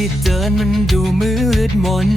ที่เดินมันดูมืดมน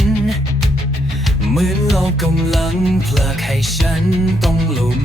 เหมือนโลกกำลังเผลักให้ฉันต้องลุม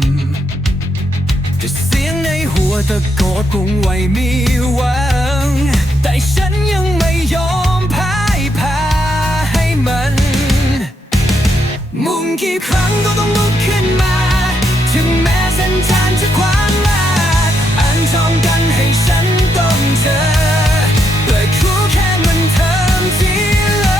แต่เสียงในหัวตะโกนคงไว้มีหวัง แต่ฉันยังไม่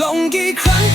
ลงกี่ครั้ง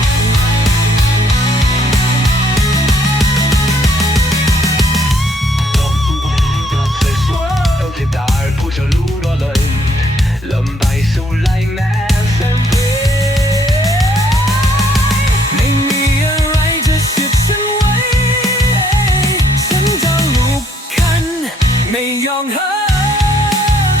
young heart,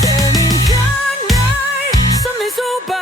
standing young night, something so bad.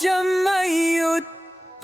Jamayut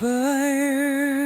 Bird.